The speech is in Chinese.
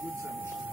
good sense.